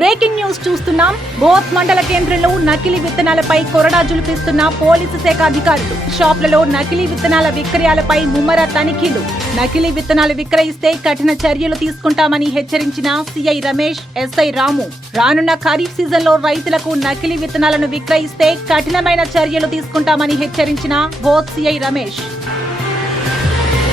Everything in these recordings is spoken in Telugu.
బ్రేకింగ్ న్యూస్ చూస్తున్నాం. బోత్ మండల కేంద్రంలో నకిలీ విత్తనాలపై కొరడా జులిపిస్తున్న పోలీసు శాఖ అధికారులు. షాపులలో నకిలీ విత్తనాల విక్రయాలపై ముమ్మర తనిఖీలు. నకిలీ విత్తనాలు విక్రయిస్తే కఠిన చర్యలు తీసుకుంటామని హెచ్చరించిన సిఐ రమేష్ ఎస్ఐ రాము. రానున్న ఖరీఫ్ సీజన్లో రైతులకు నకిలీ విత్తనాలను విక్రయిస్తే కఠినమైన చర్యలు తీసుకుంటామని హెచ్చరించిన Boath CI Ramesh.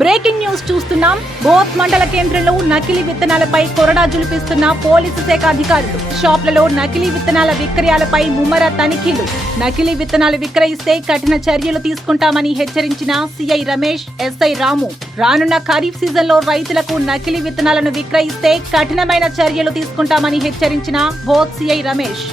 Breaking news చూస్తున్నాం. బోత్ మండల కేంద్రంలో నకిలీ విత్తనాలపై కొరడా జులిపిస్తున్న పోలీసు శాఖ అధికారులు. షాపులలో నకిలీ విత్తనాల విక్రయాలపై ముమ్మర తనిఖీలు. నకిలీ విత్తనాలు విక్రయిస్తే కఠిన చర్యలు తీసుకుంటామని హెచ్చరించిన సిఐ రమేష్ ఎస్ఐ రాము. రానున్న ఖరీఫ్ సీజన్లో రైతులకు నకిలీ విత్తనాలను విక్రయిస్తే కఠినమైన చర్యలు తీసుకుంటామని హెచ్చరించిన బోత్ సిఐ రమేష్.